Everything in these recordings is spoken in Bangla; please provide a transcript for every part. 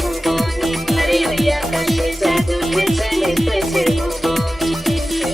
ভুবন আরে ওই আকাশে চাঁদ উঠেছে মেতেছে ভুবন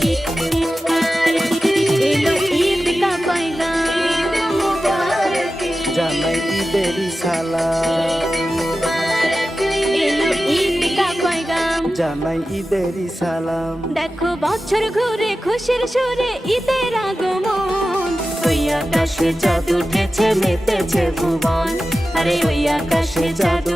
ঈদ মুবারক এলো ঈদ কা পয়গাম ঈদ মুবারক জানাই ঈদেরই সালাম মুবারক এলো ঈদ কা পয়গাম জানাই ঈদেরই সালাম। দেখো বছর ঘুরে খুশির সুরে ঈদের আগমন। ওই আকাশে চাঁদ উঠেছে, মেতেছে ভুবন। আরে ওই আকাশে চাঁদ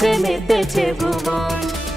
উঠেছে মেতেছে ভুবন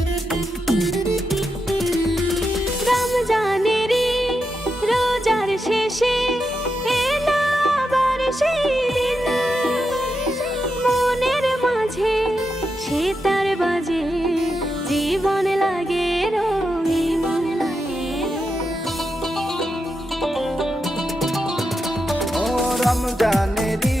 রমজানেরই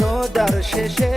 রোজার শেষে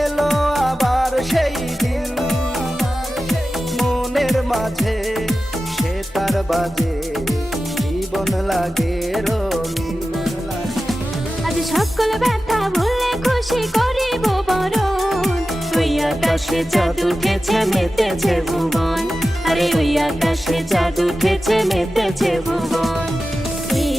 এলো আবার সেই দিন। মনের মাঝে সে তার বাজে, জীবন লাগে রঙিন। আজ সকল ব্যথা ভুলে খুশি করিব বরণ। ওই আকাশে চাঁদ উঠেছে, মেতেছে ভুবন। আরে ওই আকাশে চাঁদ উঠেছে, মেতেছে ভুবন।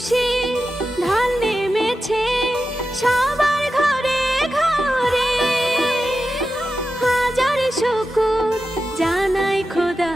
খুশি ঢাল নেমেছে সবার ঘরে ঘরে। হাজার শুকুর জানাই খোদা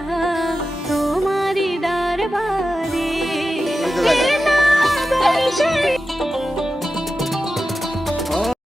তোমারি দরবারে।